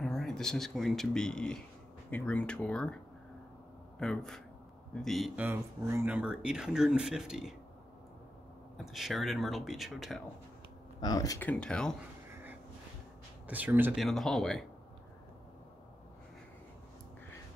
All right, this is going to be a room tour of the of room number 850 at the Sheraton Myrtle Beach Hotel. Uh, if you couldn't tell, this room is at the end of the hallway.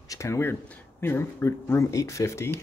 It's kind of weird. Anyway, room 850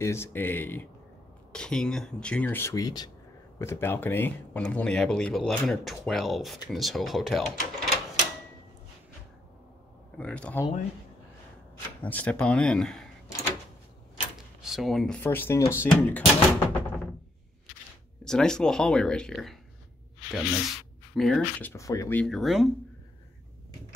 is a king junior suite with a balcony, one of only, I believe, 11 or 12 in this whole hotel. There's the hallway. Let's step on in. So when the first thing you'll see when you come in, it's a nice little hallway right here. Got a nice mirror just before you leave your room.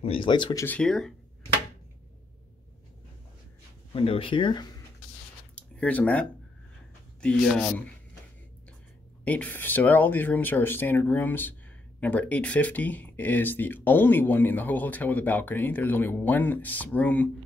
One of these light switches here. Window here. Here's a map. The um, eight. So all these rooms are standard rooms. Number 850 is the only one in the whole hotel with a balcony. There's only one room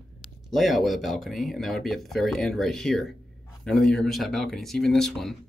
layout with a balcony, and that would be at the very end right here. None of these rooms have balconies, even this one.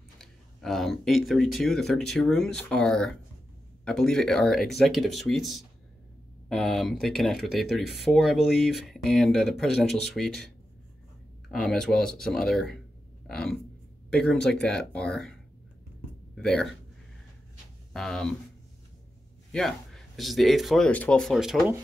Um, 832, the 32 rooms are, I believe, are executive suites. Um, they connect with 834, I believe, and uh, the presidential suite, um, as well as some other um, big rooms like that are there. Um, yeah, this is the eighth floor. There's 12 floors total.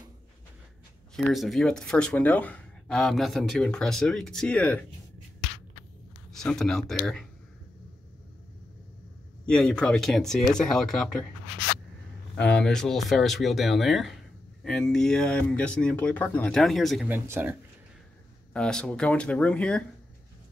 Here's the view at the first window. Um, nothing too impressive. You can see a, uh, something out there. Yeah, you probably can't see it. It's a helicopter. Um, there's a little Ferris wheel down there. And the, uh, I'm guessing the employee parking lot. Down here is the convention center. Uh, so we'll go into the room here.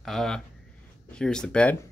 Uh, here's the bed.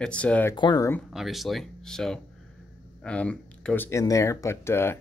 It's a corner room, obviously. So um, goes in there. But uh,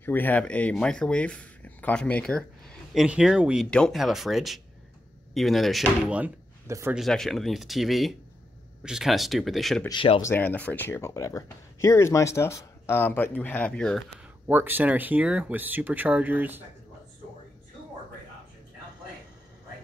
here we have a microwave, coffee maker. In here, we don't have a fridge, even though there should be one. The fridge is actually underneath the TV, which is kind of stupid. They should have put shelves there in the fridge here, but whatever. Here is my stuff, um, but you have your work center here with superchargers.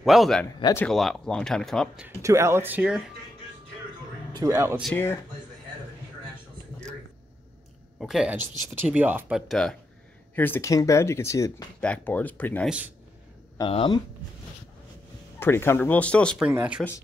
Well then, that took a lot, long time to come up. Two outlets here. Two outlets here. Okay, I just switched the TV off, but uh, here's the king bed. You can see the backboard is pretty nice. Um, pretty comfortable. Still a spring mattress.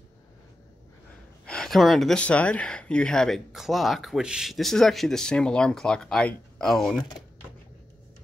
Come around to this side, you have a clock, which this is actually the same alarm clock I own.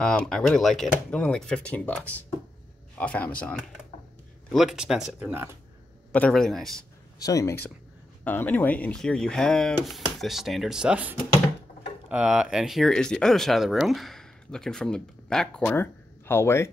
Um, I really like it. It's only like 15 bucks off Amazon. They look expensive, they're not, but they're really nice. Sony makes them. Um, anyway, in here you have the standard stuff. Uh, and here is the other side of the room, looking from the back corner, hallway.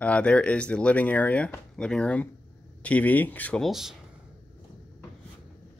Uh, there is the living area, living room, TV, swivels.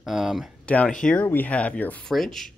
Um, down here we have your fridge.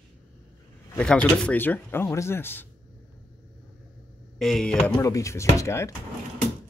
That comes with a freezer. Oh, what is this? A uh, Myrtle Beach Visitor's Guide.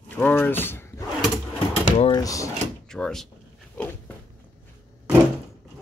Drawers, drawers, drawers. Oh.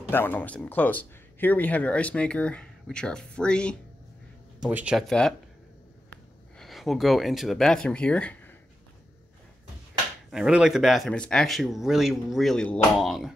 That one almost didn't close. Here we have your ice maker, which are free. Always check that. We'll go into the bathroom here. I really like the bathroom. It's actually really, really long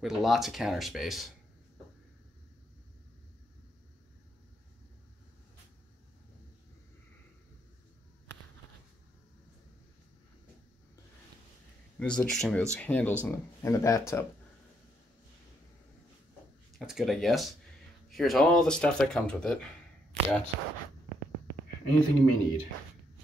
with lots of counter space. This is interesting, those handles in the, in the bathtub. That's good, I guess. Here's all the stuff that comes with it. Got anything you may need.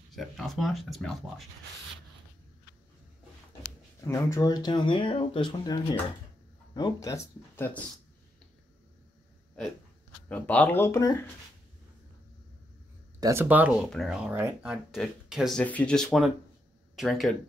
Is that mouthwash? That's mouthwash. No drawers down there. Oh, there's one down here. Nope, that's that's a, a bottle opener. That's a bottle opener, all right. Because if you just want to drink a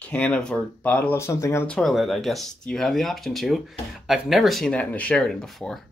can of or bottle of something on the toilet, I guess you have the option to. I've never seen that in the Sheraton before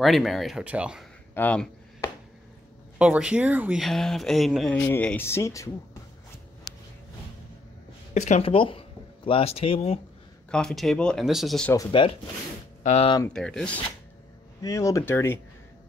or any Marriott hotel. Um, over here we have a, a, seat. It's comfortable. Glass table, coffee table, and this is a sofa bed. Um, there it is. a little bit dirty.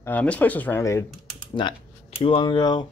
Um, this place was renovated not too long ago.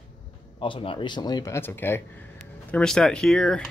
Also not recently, but that's okay. Thermostat here.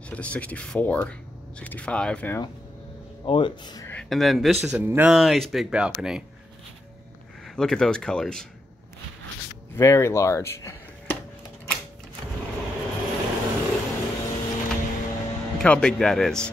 Set to 64. 65 now. Oh, and then this is a nice big balcony. Look at those colors. Very large. Look how big that is.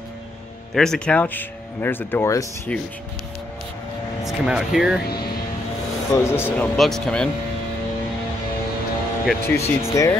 There's the couch, and there's the door. This is huge. Let's come out here. Close this so no bugs come in. You got two seats there.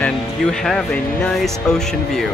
And you have a nice ocean view.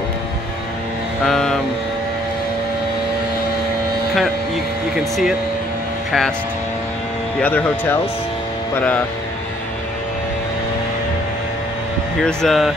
Um, kind of, you, you can see it past the other hotels, but uh, here's uh,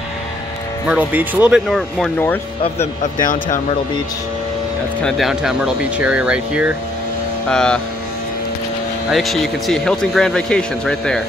Myrtle Beach, a little bit nor more north of the of downtown Myrtle Beach. That's kind of downtown Myrtle Beach area right here. Uh, actually, you can see Hilton Grand Vacations right there.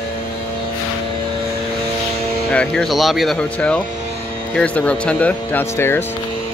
Uh, here's the lobby of the hotel. Here's the rotunda downstairs.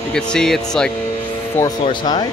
You can see it's like four floors high.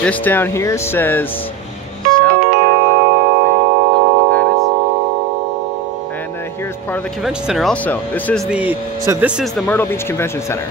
This down here says South Carolina Hall of Fame. Don't know what that is. And uh, here's part of the convention center also. This is the so this is the Myrtle Beach Convention Center.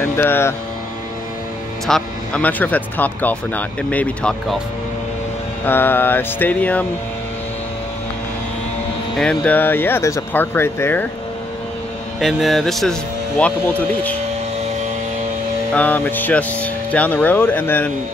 And uh, top I'm not sure if that's Top Golf or not. It may be Top Golf. Uh, stadium. And uh, yeah, there's a park right there. And uh, this is walkable to the beach. Um, it's just down the road and then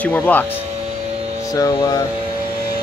two more blocks. So uh,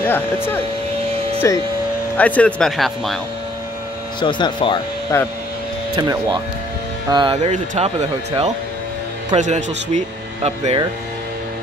yeah, it's a say I'd say it's about half a mile. So it's not far, about a 10 minute walk. Uh, there's the top of the hotel, presidential suite up there.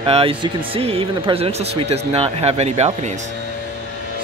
Uh, as you can see, even the presidential suite does not have any balconies.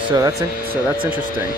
So that's so that's interesting.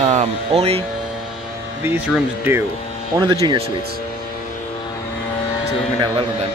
Um, only these rooms do. One of the junior suites. So there's only about 11 of them.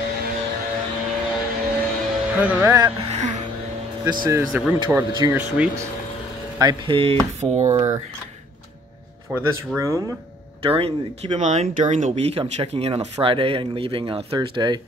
Other than that, this is the room tour of the junior suite. I paid for for this room during. Keep in mind during the week, I'm checking in on a Friday and leaving on a Thursday.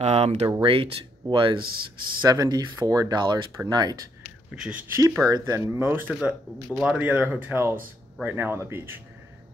Um, the rate was seventy-four dollars per night, which is cheaper than most of the a lot of the other hotels right now on the beach.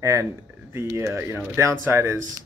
And the uh, you know the downside is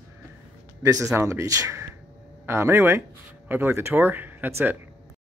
this is not on the beach. Um, anyway, hope you like the tour. That's it.